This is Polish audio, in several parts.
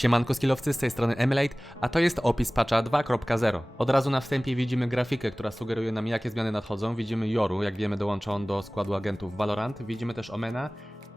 Siemanko skillowcy, z tej strony Emulate, a to jest opis patcha 2.0. Od razu na wstępie widzimy grafikę, która sugeruje nam jakie zmiany nadchodzą. Widzimy Yoru, jak wiemy dołącza on do składu agentów Valorant. Widzimy też Omena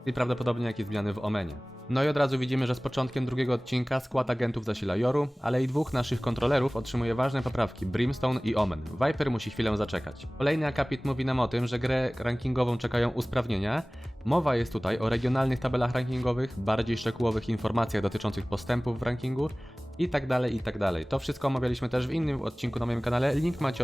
i prawdopodobnie jakieś zmiany w Omenie. No i od razu widzimy, że z początkiem drugiego odcinka skład agentów zasila Yoru, ale i dwóch naszych kontrolerów otrzymuje ważne poprawki, Brimstone i Omen. Viper musi chwilę zaczekać. Kolejny akapit mówi nam o tym, że grę rankingową czekają usprawnienia. Mowa jest tutaj o regionalnych tabelach rankingowych, bardziej szczegółowych informacjach dotyczących postępów w rankingu i tak dalej, i tak. To wszystko omawialiśmy też w innym odcinku na moim kanale, link macie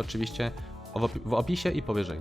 oczywiście w opisie i powyżej.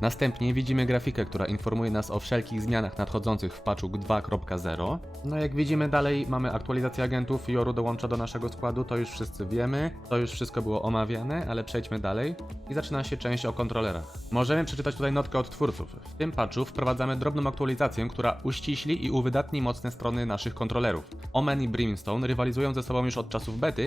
Następnie widzimy grafikę, która informuje nas o wszelkich zmianach nadchodzących w patchu 2.0. No jak widzimy dalej mamy aktualizację agentów, Yoru dołącza do naszego składu, to już wszyscy wiemy, to już wszystko było omawiane, ale przejdźmy dalej i zaczyna się część o kontrolerach. Możemy przeczytać tutaj notkę od twórców. W tym patchu wprowadzamy drobną aktualizację, która uściśli i uwydatni mocne strony naszych kontrolerów. Omen i Brimstone rywalizują ze sobą już od czasów bety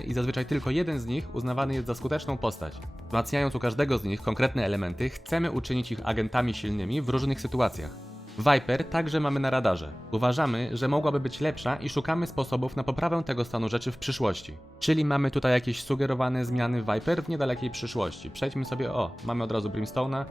i zazwyczaj tylko jeden z nich uznawany jest za skuteczną postać. Wzmacniając u każdego z nich konkretne elementy, chcemy uczynić ich agentami silnymi w różnych sytuacjach. Viper także mamy na radarze. Uważamy, że mogłaby być lepsza i szukamy sposobów na poprawę tego stanu rzeczy w przyszłości. Czyli mamy tutaj jakieś sugerowane zmiany Viper w niedalekiej przyszłości. Przejdźmy sobie, o, mamy od razu Brimstone'a.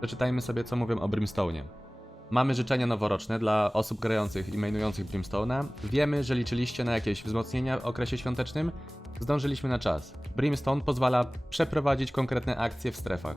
Przeczytajmy sobie, co mówią o Brimstone'ie. Mamy życzenia noworoczne dla osób grających i mainujących Brimstone'a. Wiemy, że liczyliście na jakieś wzmocnienia w okresie świątecznym. Zdążyliśmy na czas. Brimstone pozwala przeprowadzić konkretne akcje w strefach.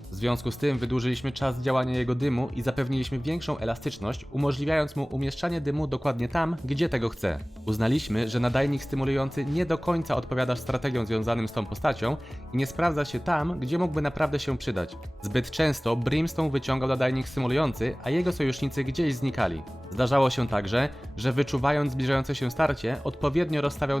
W związku z tym wydłużyliśmy czas działania jego dymu i zapewniliśmy większą elastyczność, umożliwiając mu umieszczanie dymu dokładnie tam, gdzie tego chce. Uznaliśmy, że nadajnik stymulujący nie do końca odpowiada strategiom związanym z tą postacią i nie sprawdza się tam, gdzie mógłby naprawdę się przydać. Zbyt często Brimstone wyciągał nadajnik stymulujący, a jego sojusznicy gdzieś znikali. Zdarzało się także, że wyczuwając zbliżające się starcie, odpowiednio rozstawiał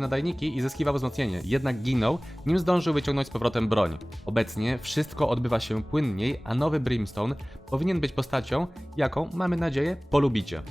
nadajniki i zyskiwał wzmocnienie, jednak ginął, nim zdążył wyciągnąć z powrotem broń. Obecnie wszystko odbywa się płynniej, a nowy Brimstone powinien być postacią, jaką, mamy nadzieję, polubicie.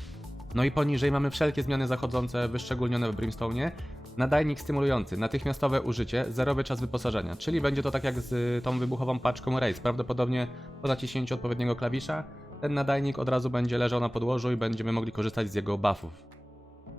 No i poniżej mamy wszelkie zmiany zachodzące wyszczególnione w Brimstone'ie. Nadajnik stymulujący, natychmiastowe użycie, zerowy czas wyposażenia, czyli będzie to tak jak z y, tą wybuchową paczką Race. Prawdopodobnie po naciśnięciu odpowiedniego klawisza ten nadajnik od razu będzie leżał na podłożu i będziemy mogli korzystać z jego buffów.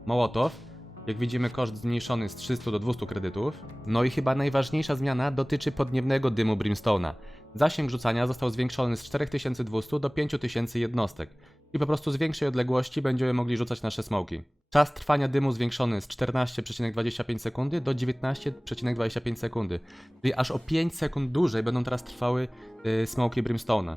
Mołotow. Jak widzimy, koszt zmniejszony z 300 do 200 kredytów. No i chyba najważniejsza zmiana dotyczy podniebnego dymu Brimstone'a. Zasięg rzucania został zwiększony z 4200 do 5000 jednostek. I po prostu z większej odległości będziemy mogli rzucać nasze smoki. Czas trwania dymu zwiększony z 14,25 sekundy do 19,25 sekundy. Czyli aż o 5 sekund dłużej będą teraz trwały yy, smoki Brimstone'a.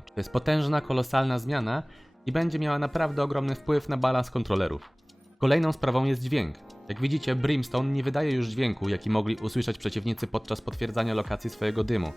To jest potężna, kolosalna zmiana i będzie miała naprawdę ogromny wpływ na balans kontrolerów. Kolejną sprawą jest dźwięk. Jak widzicie, Brimstone nie wydaje już dźwięku, jaki mogli usłyszeć przeciwnicy podczas potwierdzania lokacji swojego dymu.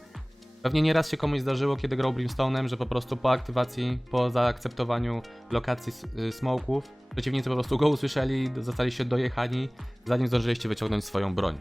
Pewnie nieraz się komuś zdarzyło, kiedy grał Brimstone'em, że po prostu po aktywacji, po zaakceptowaniu lokacji y, smoków, przeciwnicy po prostu go usłyszeli, zostali się dojechani, zanim zdążyliście wyciągnąć swoją broń.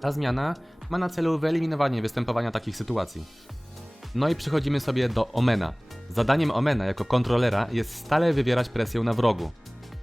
Ta zmiana ma na celu wyeliminowanie występowania takich sytuacji. No i przechodzimy sobie do Omena. Zadaniem Omena jako kontrolera jest stale wywierać presję na wrogu.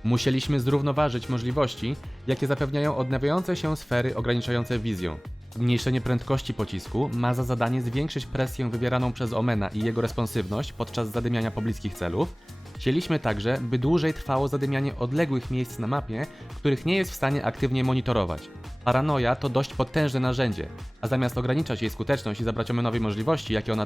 Musieliśmy zrównoważyć możliwości, jakie zapewniają odnawiające się sfery ograniczające wizję. Zmniejszenie prędkości pocisku ma za zadanie zwiększyć presję wywieraną przez Omena i jego responsywność podczas zadymiania pobliskich celów. Chcieliśmy także, by dłużej trwało zadymianie odległych miejsc na mapie, których nie jest w stanie aktywnie monitorować. Paranoja to dość potężne narzędzie, a zamiast ograniczać jej skuteczność i zabrać Omenowi możliwości, jakie ona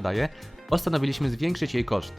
daje, postanowiliśmy zwiększyć jej koszt.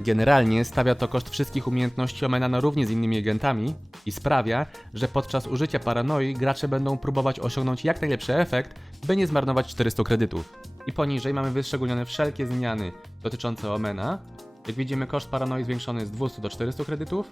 Generalnie stawia to koszt wszystkich umiejętności Omena na równi z innymi agentami i sprawia, że podczas użycia paranoi gracze będą próbować osiągnąć jak najlepszy efekt, by nie zmarnować 400 kredytów. I poniżej mamy wyszczególnione wszelkie zmiany dotyczące Omena. Jak widzimy, koszt paranoi zwiększony z 200 do 400 kredytów.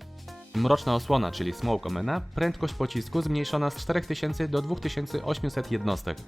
Mroczna osłona, czyli Smoke Omena, prędkość pocisku zmniejszona z 4000 do 2800 jednostek.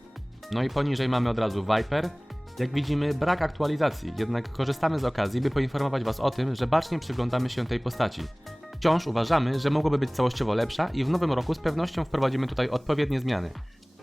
No i poniżej mamy od razu Viper. Jak widzimy, brak aktualizacji, jednak korzystamy z okazji, by poinformować Was o tym, że bacznie przyglądamy się tej postaci. Wciąż uważamy, że mogłaby być całościowo lepsza i w nowym roku z pewnością wprowadzimy tutaj odpowiednie zmiany.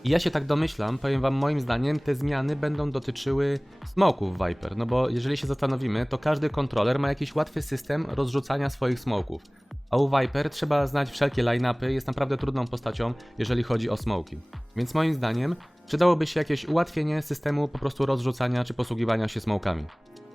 I ja się tak domyślam, powiem wam moim zdaniem, te zmiany będą dotyczyły smoków Viper, no bo jeżeli się zastanowimy, to każdy kontroler ma jakiś łatwy system rozrzucania swoich smoków. A u Viper trzeba znać wszelkie line-upy, jest naprawdę trudną postacią, jeżeli chodzi o smoki. Więc moim zdaniem przydałoby się jakieś ułatwienie systemu po prostu rozrzucania czy posługiwania się smokami.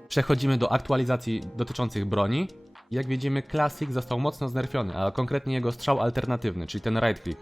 Przechodzimy do aktualizacji dotyczących broni. Jak widzimy, Classic został mocno znerfiony, a konkretnie jego strzał alternatywny, czyli ten right click.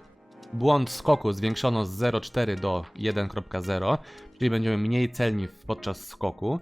Błąd skoku zwiększono z 0,4 do 1.0, czyli będziemy mniej celni podczas skoku.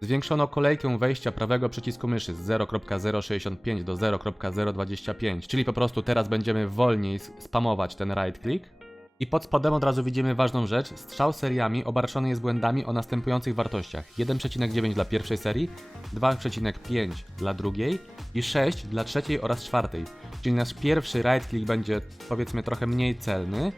Zwiększono kolejkę wejścia prawego przycisku myszy z 0.065 do 0.025, czyli po prostu teraz będziemy wolniej spamować ten right click. I pod spodem od razu widzimy ważną rzecz. Strzał seriami obarczony jest błędami o następujących wartościach. 1,9 dla pierwszej serii, 2,5 dla drugiej i 6 dla trzeciej oraz czwartej. Czyli nasz pierwszy right click będzie powiedzmy trochę mniej celny,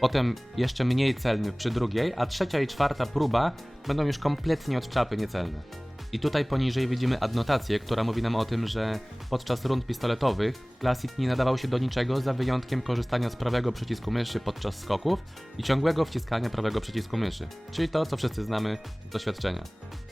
potem jeszcze mniej celny przy drugiej, a trzecia i czwarta próba będą już kompletnie od czapy niecelne. I tutaj poniżej widzimy adnotację, która mówi nam o tym, że podczas rund pistoletowych Classic nie nadawał się do niczego za wyjątkiem korzystania z prawego przycisku myszy podczas skoków i ciągłego wciskania prawego przycisku myszy, czyli to, co wszyscy znamy z doświadczenia.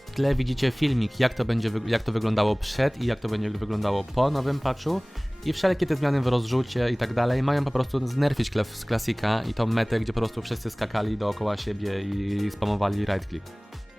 W tle widzicie filmik, jak to, będzie, jak to wyglądało przed i jak to będzie wyglądało po nowym patchu. I wszelkie te zmiany w rozrzucie i tak dalej mają po prostu znerfić klef z klasika i tą metę, gdzie po prostu wszyscy skakali dookoła siebie i spamowali right click.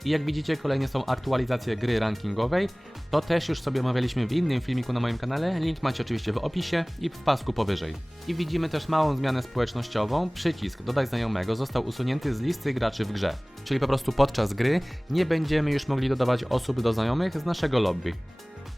I jak widzicie, kolejnie są aktualizacje gry rankingowej. To też już sobie omawialiśmy w innym filmiku na moim kanale. Link macie oczywiście w opisie i w pasku powyżej. I widzimy też małą zmianę społecznościową. Przycisk Dodaj znajomego został usunięty z listy graczy w grze. Czyli po prostu podczas gry nie będziemy już mogli dodawać osób do znajomych z naszego lobby.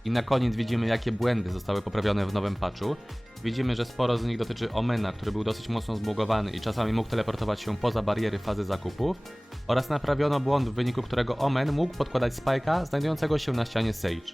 I na koniec widzimy, jakie błędy zostały poprawione w nowym patchu. Widzimy, że sporo z nich dotyczy Omena, który był dosyć mocno zbugowany i czasami mógł teleportować się poza bariery fazy zakupów. Oraz naprawiono błąd, w wyniku którego Omen mógł podkładać spajka znajdującego się na ścianie Sage.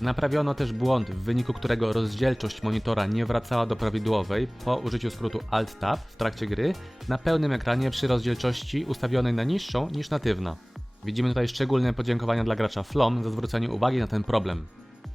Naprawiono też błąd, w wyniku którego rozdzielczość monitora nie wracała do prawidłowej po użyciu skrótu Alt-Tab w trakcie gry na pełnym ekranie przy rozdzielczości ustawionej na niższą niż natywna. Widzimy tutaj szczególne podziękowania dla gracza Flom za zwrócenie uwagi na ten problem.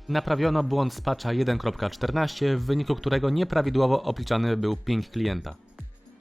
Naprawiono błąd z patcha 1.14, w wyniku którego nieprawidłowo obliczany był ping klienta.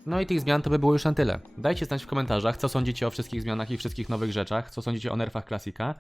No i tych zmian to by było już na tyle. Dajcie znać w komentarzach, co sądzicie o wszystkich zmianach i wszystkich nowych rzeczach, co sądzicie o nerfach klasika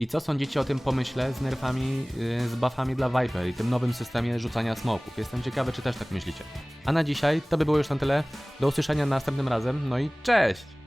i co sądzicie o tym pomyśle z nerfami, yy, z buffami dla Viper i tym nowym systemie rzucania smoków. Jestem ciekawy, czy też tak myślicie. A na dzisiaj to by było już na tyle. Do usłyszenia następnym razem, no i cześć!